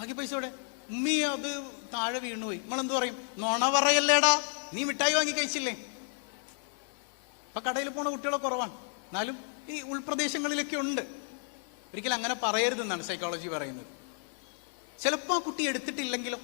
ബാക്കി പൈസ ഇവിടെ ഉമ്മി അത് താഴെ വീണുപോയി. നമ്മളെന്ത് പറയും? നോണ പറയല്ലേടാ നീ മിഠായി വാങ്ങി കഴിച്ചില്ലേ? ഇപ്പൊ കടയിൽ പോണ കുട്ടികളെ കുറവാണ്. എന്നാലും ഈ ഉൾപ്രദേശങ്ങളിലൊക്കെ ഉണ്ട്. ഒരിക്കലും അങ്ങനെ പറയരുതെന്നാണ് സൈക്കോളജി പറയുന്നത്. ചിലപ്പോൾ ആ കുട്ടി എടുത്തിട്ടില്ലെങ്കിലോ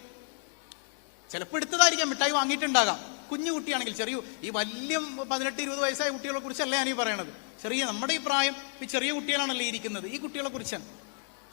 ചിലപ്പോൾ എടുത്തതായിരിക്കാം മിഠായി വാങ്ങിയിട്ടുണ്ടാകാം. കുഞ്ഞു കുട്ടിയാണെങ്കിൽ ചെറിയ ഈ വലിയ പതിനെട്ട് ഇരുപത് വയസ്സായ കുട്ടികളെ കുറിച്ചല്ല ഈ പറയണത്. ചെറിയ നമ്മുടെ ഈ പ്രായം ഈ ചെറിയ കുട്ടികളാണല്ലോ ഇരിക്കുന്നത്. ഈ കുട്ടികളെ കുറിച്ചാണ്.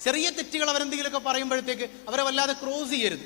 ചെറിയ തെറ്റുകൾ അവരെന്തെങ്കിലുമൊക്കെ പറയുമ്പോഴത്തേക്ക് അവരെ വല്ലാതെ ക്രോസ് ചെയ്യരുത്.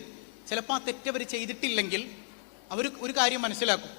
ചിലപ്പോൾ ആ തെറ്റ് അവർ ചെയ്തിട്ടില്ലെങ്കിൽ അവർ ഒരു കാര്യം മനസ്സിലാക്കും.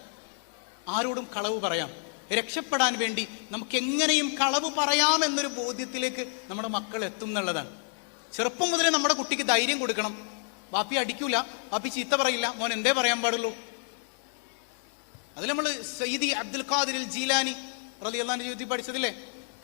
ആരോടും കളവ് പറയാം. രക്ഷപ്പെടാൻ വേണ്ടി നമുക്ക് എങ്ങനെയും കളവ് പറയാം എന്നൊരു ബോധ്യത്തിലേക്ക് നമ്മുടെ മക്കൾ എത്തും എന്നുള്ളതാണ്. ചെറുപ്പം മുതലേ നമ്മുടെ കുട്ടിക്ക് ധൈര്യം കൊടുക്കണം. വാപ്പി അടിക്കൂല വാപ്പി ചീത്ത പറയില്ല മോൻ എന്തേ പറയാൻ പാടുള്ളൂ? അതിൽ നമ്മൾ സയ്യിദി അബ്ദുൽ ഖാദിർ ജീലാനി റളിയല്ലാഹു ജീവിതത്തിൽ പഠിച്ചതില്ലേ?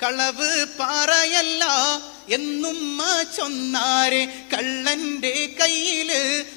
കളവ് പാറയല്ല എന്നും ചൊന്നാരെ കള്ളന്റെ കയ്യിൽ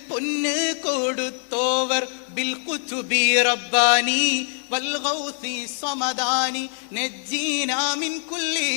പൊന്ന് കൊടുത്തോവർ. റബ്ബാനി സമദാനി നജ്ജീനാ മിൻ കുല്ലി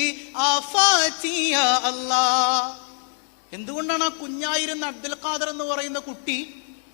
എന്തുകൊണ്ടാണ് ആ കുഞ്ഞായിരുന്ന അബ്ദുൽ ഖാദർ എന്ന് പറയുന്ന കുട്ടി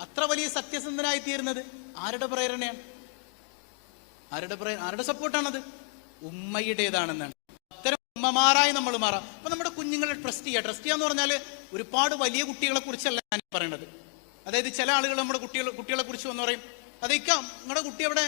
അത്ര വലിയ സത്യസന്ധനായി തീരുന്നത് ആരുടെ പ്രേരണയാണ്? ആരുടെ പ്രേരണ ആരുടെ സപ്പോർട്ടാണത് ഉമ്മയുടേതാണെന്നാണ്. ഉമ്മമാരായി നമ്മൾ മാറാം. അപ്പൊ നമ്മുടെ കുഞ്ഞുങ്ങളെ ട്രസ്റ്റ് ചെയ്യുക. ട്രസ്റ്റ് ചെയ്യാന്ന് പറഞ്ഞാൽ ഒരുപാട് വലിയ കുട്ടികളെ കുറിച്ചല്ല ഞാൻ പറയണത്. അതായത് ചില ആളുകൾ നമ്മുടെ കുട്ടികൾ കുട്ടികളെ കുറിച്ച് വന്ന് പറയും അതേക്കാം നിങ്ങളുടെ കുട്ടി അവിടെ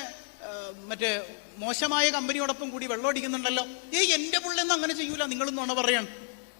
മറ്റേ മോശമായ കമ്പനിയോടൊപ്പം കൂടി വെള്ളം അടിക്കുന്നുണ്ടല്ലോ. ഏയ് എന്റെ പുള്ളൊന്നും അങ്ങനെ ചെയ്യൂല. നിങ്ങളൊന്നും ആണോ പറയാണ്.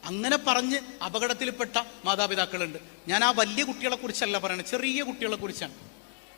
അങ്ങനെ പറഞ്ഞ് അപകടത്തിൽപ്പെട്ട മാതാപിതാക്കളുണ്ട്. ഞാൻ ആ വലിയ കുട്ടികളെ കുറിച്ചല്ല പറയണത്. ചെറിയ കുട്ടികളെ കുറിച്ചാണ്.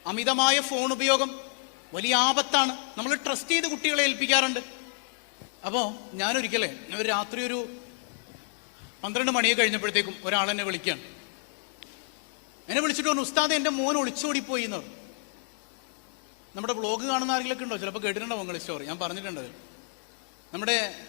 അമിതമായ ഫോൺ ഉപയോഗം വലിയ ആപത്താണ്. നമ്മൾ ട്രസ്റ്റ് ചെയ്ത് കുട്ടികളെ ഏൽപ്പിക്കാറുണ്ട്. അപ്പോൾ ഞാനൊരിക്കലേ ഒരു രാത്രി ഒരു പന്ത്രണ്ട് മണിയെ കഴിഞ്ഞപ്പോഴത്തേക്കും ഒരാൾ എന്നെ വിളിക്കുകയാണ് എന്നെ വിളിച്ചിട്ട് പറഞ്ഞു ഉസ്താദ് എന്റെ മോൻ ഒളിച്ചോടിപ്പോയി എന്ന് പറഞ്ഞു. നമ്മുടെ ബ്ലോഗ് കാണുന്ന ആരെങ്കിലൊക്കെ ഉണ്ടോ? ചിലപ്പോൾ കേട്ടിട്ടുണ്ടാവും നിങ്ങൾ സ്റ്റോറി ഞാൻ പറഞ്ഞിട്ടുണ്ട്. നമ്മുടെ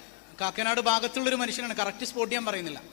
കാക്കനാട് ഭാഗത്തുള്ളൊരു മനുഷ്യനാണ്. കറക്റ്റ് സ്പോട്ട് ഞാൻ പറയുന്നില്ല.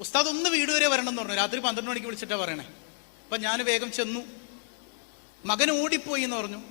ഉസ്താദ് ഒന്ന് വീട് വരെ വരണം എന്ന് പറഞ്ഞു. രാത്രി പന്ത്രണ്ട് മണിക്ക് വിളിച്ചിട്ടാ പറയണേ. അപ്പം ഞാൻ വേഗം ചെന്നു. മകൻ ഓടിപ്പോയി എന്ന് പറഞ്ഞു.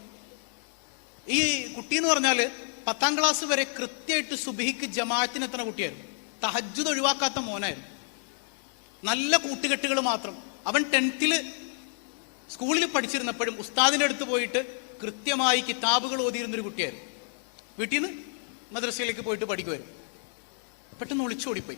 ഈ കുട്ടി എന്ന് പറഞ്ഞാൽ പത്താം ക്ലാസ് വരെ കൃത്യമായിട്ട് സുബിഹിക്ക് ജമാഅത്തിന് എത്തുന്ന കുട്ടിയായിരുന്നു? തഹജ്ജുദ് ഒഴിവാക്കാത്ത മോനായിരുന്നു. നല്ല കൂട്ടുകെട്ടുകൾ മാത്രം. അവൻ ടെൻത്തിൽ സ്കൂളിൽ പഠിച്ചിരുന്നപ്പോഴും ഉസ്താദിന്റെ അടുത്ത് പോയിട്ട് കൃത്യമായി കിതാബുകൾ ഓതിയിരുന്നൊരു കുട്ടിയായിരുന്നു. വീട്ടിൽ നിന്ന് മദ്രസയിലേക്ക് പോയിട്ട് പഠിക്കുമായിരുന്നു പെട്ടെന്ന് ഒളിച്ചോടിപ്പോയി.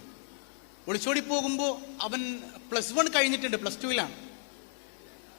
ഒളിച്ചോടി പോകുമ്പോൾ അവൻ പ്ലസ് വൺ കഴിഞ്ഞിട്ടുണ്ട് പ്ലസ് ടുവിലാണ്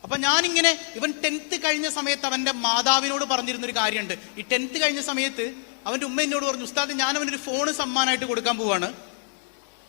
അപ്പൊ ഞാനിങ്ങനെ ഇവൻ ടെൻത്ത് കഴിഞ്ഞ സമയത്ത് അവന്റെ മാതാവിനോട് പറഞ്ഞിരുന്നൊരു കാര്യമുണ്ട്. ഈ ടെൻത്ത് കഴിഞ്ഞ സമയത്ത് അവന്റെ ഉമ്മ എന്നോട് പറഞ്ഞു ഉസ്താദ് ഞാൻ അവനൊരു ഫോണ് സമ്മാനമായിട്ട് കൊടുക്കാൻ പോവാണ്.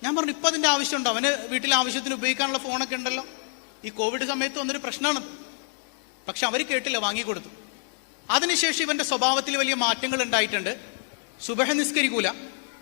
ഞാൻ പറഞ്ഞു ഇപ്പൊ അതിന്റെ ആവശ്യമുണ്ടോ? അവന് വീട്ടിൽ ആവശ്യത്തിന് ഉപയോഗിക്കാനുള്ള ഫോണൊക്കെ ഉണ്ടല്ലോ. ഈ കോവിഡ് സമയത്ത് വന്നൊരു പ്രശ്നമാണ്. പക്ഷെ അവർ കേട്ടില്ല വാങ്ങിക്കൊടുത്തു അതിനുശേഷം ഇവന്റെ സ്വഭാവത്തിൽ വലിയ മാറ്റങ്ങൾ ഉണ്ടായിട്ടുണ്ട്. സുബഹ നിസ്കരിക്കൂല.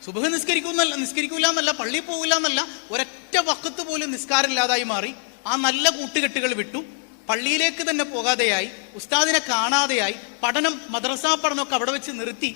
സുബഹ നിസ്കരിക്കൂന്നല്ല നിസ്കരിക്കൂല എന്നല്ല പള്ളിയിൽ പോകില്ല എന്നല്ല ഒരൊറ്റ വക്കത്ത് പോലും നിസ്കാരമില്ലാതായി മാറി. ആ നല്ല കൂട്ടുകെട്ടുകൾ വിട്ടു. പള്ളിയിലേക്ക് തന്നെ പോകാതെയായി ഉസ്താദിനെ കാണാതെയായി പഠനം മദ്രസാ പഠനമൊക്കെ അവിടെ വെച്ച് നിർത്തി.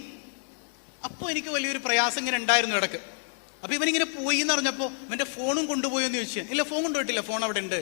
അപ്പോൾ എനിക്ക് വലിയൊരു പ്രയാസം ഇങ്ങനെ ഉണ്ടായിരുന്നു ഇടയ്ക്ക് അപ്പൊ ഇവനിങ്ങനെ പോയി എന്ന് പറഞ്ഞപ്പോൾ ഇവന്റെ ഫോണും കൊണ്ടുപോയി എന്ന് ചോദിച്ചു ഇല്ല ഫോൺ കൊണ്ടുപോയിട്ടില്ല ഫോൺ അവിടെ ഉണ്ട്.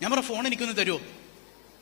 ഞാൻ പറഞ്ഞ ഫോൺ എനിക്കൊന്ന് തരുമോ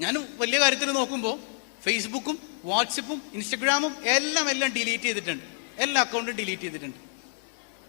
ഞാൻ വലിയ കാര്യത്തിൽ നോക്കുമ്പോൾ ഫേസ്ബുക്കും വാട്സപ്പും ഇൻസ്റ്റഗ്രാമും എല്ലാം എല്ലാം ഡിലീറ്റ് ചെയ്തിട്ടുണ്ട്. എല്ലാ അക്കൗണ്ടും ഡിലീറ്റ് ചെയ്തിട്ടുണ്ട്.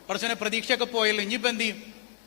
കുറച്ചനെ പ്രതീക്ഷയൊക്കെ പോയല്ലോ ഇനിയിപ്പോൾ എന്ത് ചെയ്യും?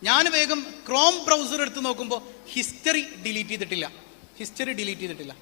ഞാൻ വേഗം ക്രോം ബ്രൗസർ എടുത്ത് നോക്കുമ്പോൾ ഹിസ്റ്ററി ഡിലീറ്റ് ചെയ്തിട്ടില്ല. ഹിസ്റ്ററി ഡിലീറ്റ് ചെയ്തിട്ടില്ല.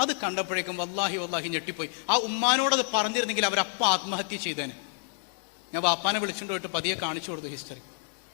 അത് കണ്ടപ്പോഴേക്കും വല്ലാഹി വല്ലാഹി ഞെട്ടിപ്പോയി. ആ ഉമ്മാനോട് അത് പറഞ്ഞിരുന്നെങ്കിൽ അവരപ്പ ആത്മഹത്യ ചെയ്തേനെ. ഞാൻ വാപ്പാനെ വിളിച്ചുകൊണ്ട് പോയിട്ട് പതിയെ കാണിച്ചു കൊടുത്തു ഹിസ്റ്ററി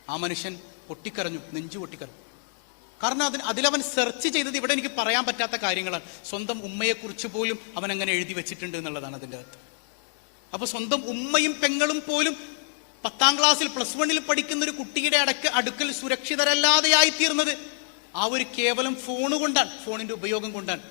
ആ മനുഷ്യൻ പൊട്ടിക്കരഞ്ഞു നെഞ്ചു പൊട്ടിക്കരഞ്ഞു. കാരണം അതിന് അതിലവൻ സെർച്ച് ചെയ്തത് ഇവിടെ എനിക്ക് പറയാൻ പറ്റാത്ത കാര്യങ്ങളാണ്. സ്വന്തം ഉമ്മയെക്കുറിച്ച് പോലും അവൻ അങ്ങനെ എഴുതി വെച്ചിട്ടുണ്ട് എന്നുള്ളതാണ് അതിന്റെ അകത്ത്. അപ്പൊ സ്വന്തം ഉമ്മയും പെങ്ങളും പോലും പത്താം ക്ലാസ്സിൽ പ്ലസ് വണ്ണിൽ പഠിക്കുന്ന ഒരു കുട്ടിയുടെ അടക്ക അടുക്കൽ സുരക്ഷിതരല്ലാതെയായി തീർന്നത് ആ ഒരു കേവലം ഫോണ് കൊണ്ടാണ് ഫോണിന്റെ ഉപയോഗം കൊണ്ടാണ്.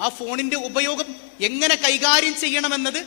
ആ ഫോണിന്റെ ഉപയോഗം എങ്ങനെ കൈകാര്യം ചെയ്യണമെന്നത്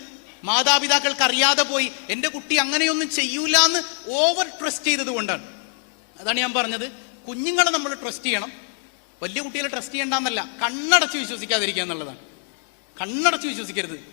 മാതാപിതാക്കൾക്ക് അറിയാതെ പോയി എന്റെ കുട്ടി അങ്ങനെയൊന്നും ചെയ്യൂല എന്ന് ഓവർ ട്രസ്റ്റ് ചെയ്തത് കൊണ്ടാണ്. അതാണ് ഞാൻ പറഞ്ഞത്. കുഞ്ഞുങ്ങളെ നമ്മൾ ട്രസ്റ്റ് ചെയ്യണം. വലിയ കുട്ടികളെ ട്രസ്റ്റ് ചെയ്യണ്ടെന്നല്ല കണ്ണടച്ച് വിശ്വസിക്കാതിരിക്കുക എന്നുള്ളതാണ്. കണ്ണടച്ച് വിശ്വസിക്കരുത്.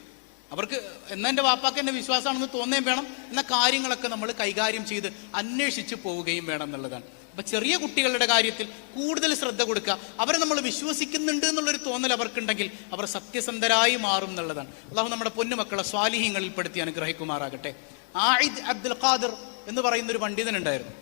അവർക്ക് എന്നാ എന്റെ വാപ്പാക്ക് എന്റെ വിശ്വാസമാണെന്ന് തോന്നുകയും വേണം എന്ന കാര്യങ്ങളൊക്കെ നമ്മൾ കൈകാര്യം ചെയ്ത് അന്വേഷിച്ച് പോവുകയും വേണം എന്നുള്ളതാണ്. അപ്പൊ ചെറിയ കുട്ടികളുടെ കാര്യത്തിൽ കൂടുതൽ ശ്രദ്ധ കൊടുക്കുക. അവരെ നമ്മൾ വിശ്വസിക്കുന്നുണ്ട് എന്നുള്ളൊരു തോന്നൽ അവർക്കുണ്ടെങ്കിൽ അവർ സത്യസന്ധരായി മാറും എന്നുള്ളതാണ്. അള്ളാഹു നമ്മുടെ പൊന്നുമക്കളെ സ്വാലിഹ്യങ്ങളിൽ പെടുത്തി അനുഗ്രഹിക്കുമാറാകട്ടെ. ആയിദ് അബ്ദുൽ ഖാദിർ എന്ന് പറയുന്ന ഒരു പണ്ഡിതനുണ്ടായിരുന്നു.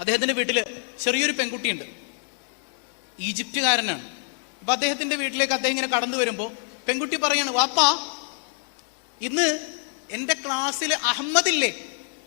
അദ്ദേഹത്തിന്റെ വീട്ടിൽ ചെറിയൊരു പെൺകുട്ടിയുണ്ട്. ഈജിപ്തുകാരനാണ്. അപ്പൊ അദ്ദേഹത്തിന്റെ വീട്ടിലേക്ക് അദ്ദേഹം ഇങ്ങനെ കടന്നു വരുമ്പോൾ പെൺകുട്ടി പറയാണ് വാപ്പാ ഇന്ന് എന്റെ ക്ലാസ്സിൽ അഹമ്മദ് ഇല്ലേ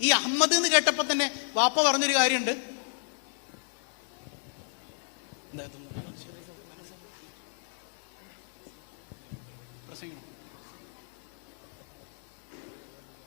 ഈ അഹമ്മദ് എന്ന് കേട്ടപ്പോൾ തന്നെ വാപ്പ പറഞ്ഞൊരു കാര്യമുണ്ട്?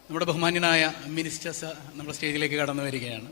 നമ്മുടെ ബഹുമാന്യനായ മിനിസ്റ്റേഴ്സ് നമ്മുടെ സ്റ്റേജിലേക്ക് കടന്നു വരികയാണ്.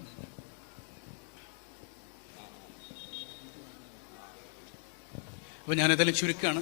അപ്പോൾ ഞാനതെല്ലാം ചുരുക്കമാണ്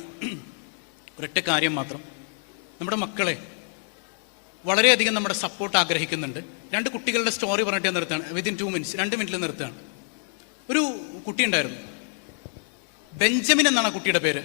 ഒരൊറ്റ കാര്യം മാത്രം. നമ്മുടെ മക്കളെ വളരെയധികം നമ്മുടെ സപ്പോർട്ട് ആഗ്രഹിക്കുന്നുണ്ട്. രണ്ട് കുട്ടികളുടെ സ്റ്റോറി പറഞ്ഞിട്ട് നിർത്താണ് വിത്തിൻ ടു മിനിറ്റ്സ് രണ്ട് മിനിറ്റിൽ നിർത്താണ് ഒരു കുട്ടി ഉണ്ടായിരുന്നു. ബെഞ്ചമിൻ എന്നാണ് ആ കുട്ടിയുടെ പേര്.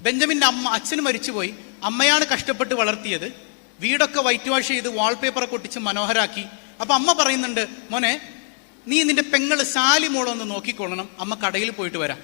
ബെഞ്ചമിന്റെ അമ്മ അച്ഛൻ മരിച്ചുപോയി. അമ്മയാണ് കഷ്ടപ്പെട്ട് വളർത്തിയത്. വീടൊക്കെ വൈറ്റ് വാഷ് ചെയ്ത് വാൾപേപ്പറൊക്കെ ഒട്ടിച്ച് മനോഹരാക്കി. അപ്പൊ അമ്മ പറയുന്നുണ്ട് മോനെ നീ നിന്റെ പെങ്ങൾ സാലി മോളൊന്ന് നോക്കിക്കൊള്ളണം. അമ്മ കടയിൽ പോയിട്ട് വരാം.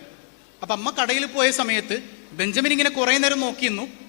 അപ്പൊ അമ്മ കടയിൽ പോയ സമയത്ത് ബെഞ്ചമിൻ ഇങ്ങനെ കുറേ നേരം നോക്കിയിരുന്നു.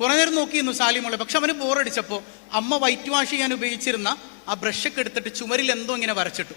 കുറെ നേരം നോക്കിയിരുന്നു ശാലിമോളെ പക്ഷെ അവന് ബോറടിച്ചപ്പോ അമ്മ വൈറ്റ് വാഷ് ചെയ്യാൻ ഉപയോഗിച്ചിരുന്ന ആ ബ്രഷൊക്കെ എടുത്തിട്ട് ചുമരിൽ എന്തോ ഇങ്ങനെ വരച്ചിട്ടു.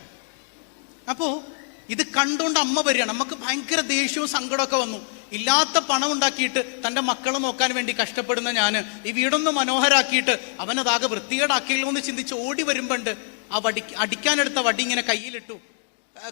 അപ്പോ ഇത് കണ്ടുകൊണ്ട് അമ്മ വരികയാണ്. നമുക്ക് ഭയങ്കര ദേഷ്യവും സങ്കടമൊക്കെ വന്നു. ഇല്ലാത്ത പണം ഉണ്ടാക്കിയിട്ട് തന്റെ മക്കളെ നോക്കാൻ വേണ്ടി കഷ്ടപ്പെടുന്ന ഞാൻ ഈ വീടൊന്ന് മനോഹരാക്കിയിട്ട് അവനതാകെ വൃത്തികേടാക്കിയല്ലോ എന്ന് ചിന്തിച്ച് ഓടി വരുമ്പോണ്ട് ആ വടി അടിക്കാനെടുത്ത വടി ഇങ്ങനെ കയ്യിലിട്ടു.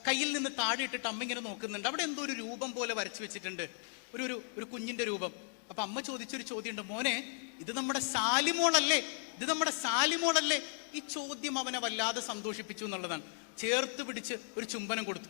കയ്യിൽ നിന്ന് താഴെ ഇട്ടിട്ട് അമ്മ ഇങ്ങനെ നോക്കുന്നുണ്ട്. അവിടെ എന്തോ ഒരു രൂപം പോലെ വരച്ചു വെച്ചിട്ടുണ്ട്. ഒരു ഒരു ഒരു കുഞ്ഞിന്റെ രൂപം. അപ്പൊ അമ്മ ചോദിച്ചൊരു ചോദ്യമുണ്ട് മോനെ ഇത് നമ്മുടെ സാലിമോളല്ലേ? ഇത് നമ്മുടെ സാലിമോളല്ലേ? ഈ ചോദ്യം അവനെ വല്ലാതെ സന്തോഷിപ്പിച്ചു എന്നുള്ളതാണ്. ചേർത്ത് പിടിച്ച് ഒരു ചുംബനം കൊടുത്തു.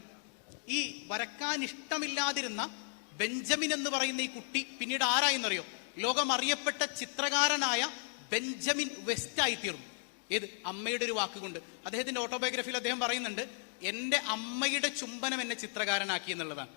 ഈ വരക്കാൻ ഇഷ്ടമില്ലാതിരുന്ന ബെഞ്ചമിൻ എന്ന് പറയുന്ന ഈ കുട്ടി പിന്നീട് ആരായെന്നറിയോ? ലോകം അറിയപ്പെട്ട ചിത്രകാരനായ ബെഞ്ചമിൻ വെസ്റ്റ് ആയി തീർന്നു ഏത്? അമ്മയുടെ ഒരു വാക്കുകൊണ്ട് അദ്ദേഹത്തിന്റെ ഓട്ടോബയോഗ്രഫിയിൽ അദ്ദേഹം പറയുന്നുണ്ട് എന്റെ അമ്മയുടെ ചുംബനം എന്നെ ചിത്രകാരനാക്കി എന്നുള്ളതാണ്.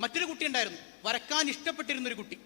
മറ്റൊരു കുട്ടി ഉണ്ടായിരുന്നു. വരക്കാൻ ഇഷ്ടപ്പെട്ടിരുന്ന ഒരു കുട്ടി.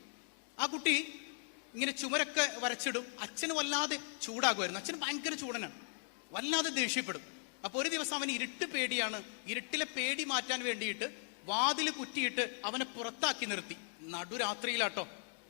ആ കുട്ടി ഇങ്ങനെ ചുമരൊക്കെ വരച്ചിടും. അച്ഛന് വല്ലാതെ ചൂടാകുമായിരുന്നു. അച്ഛന് ഭയങ്കര ചൂടനാണ്. വല്ലാതെ ദേഷ്യപ്പെടും. അപ്പൊ ഒരു ദിവസം അവൻ ഇരുട്ട് പേടിയാണ്. ഇരുട്ടിലെ പേടി മാറ്റാൻ വേണ്ടിയിട്ട് വാതിൽ കുറ്റിയിട്ട് അവനെ പുറത്താക്കി നിർത്തി. നടുരാത്രിയിലാട്ടോ.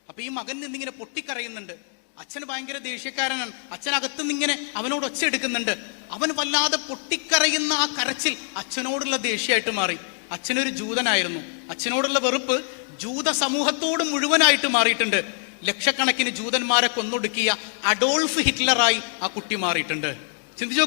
അപ്പൊ ഈ മകൻ നിന്നിങ്ങനെ പൊട്ടിക്കരയുന്നുണ്ട്. അച്ഛൻ ഭയങ്കര ദേഷ്യക്കാരനാണ്. അച്ഛൻ അകത്തുനിന്നിങ്ങനെ അവനോട് ഒച്ച എടുക്കുന്നുണ്ട്. അവൻ വല്ലാതെ പൊട്ടിക്കരയുന്ന ആ കരച്ചിൽ അച്ഛനോടുള്ള ദേഷ്യമായിട്ട് മാറി. അച്ഛനൊരു ജൂതനായിരുന്നു. അച്ഛനോടുള്ള വെറുപ്പ് ജൂത സമൂഹത്തോട് മുഴുവനായിട്ട് മാറിയിട്ടുണ്ട്. ലക്ഷക്കണക്കിന് ജൂതന്മാരെ കൊന്നൊടുക്കിയ അഡോൾഫ് ഹിറ്റ്ലറായി ആ കുട്ടി മാറിയിട്ടുണ്ട്. ചിന്തിച്ചോ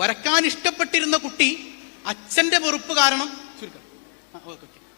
വരക്കാൻ ഇഷ്ടപ്പെട്ടിരുന്ന കുട്ടി അച്ഛന്റെ വെറുപ്പ് കാരണം.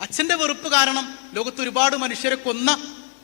അച്ഛന്റെ വെറുപ്പ് കാരണം ലോകത്ത് ഒരുപാട് മനുഷ്യരെ കൊന്ന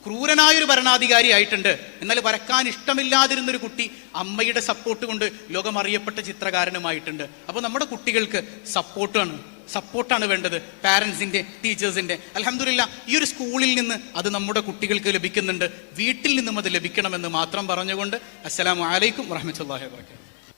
ക്രൂരനായൊരു ഭരണാധികാരി ആയിട്ടുണ്ട്. എന്നാൽ വരക്കാൻ ഇഷ്ടമില്ലാതിരുന്നൊരു കുട്ടി അമ്മയുടെ സപ്പോർട്ട് കൊണ്ട് ലോകം അറിയപ്പെട്ട ചിത്രകാരനുമായിട്ടുണ്ട്. അപ്പോൾ നമ്മുടെ കുട്ടികൾക്ക് സപ്പോർട്ടാണ് സപ്പോർട്ടാണ് വേണ്ടത് പാരൻസിന്റെ ടീച്ചേഴ്സിന്റെ അലഹമില്ല ഈ ഒരു സ്കൂളിൽ നിന്ന് അത് നമ്മുടെ കുട്ടികൾക്ക് ലഭിക്കുന്നുണ്ട്. വീട്ടിൽ നിന്നും അത് ലഭിക്കണമെന്ന് മാത്രം പറഞ്ഞുകൊണ്ട് അസ്സലാമു അലൈക്കും വറഹമത്തല്ലാഹി വാബർക്കാത്തു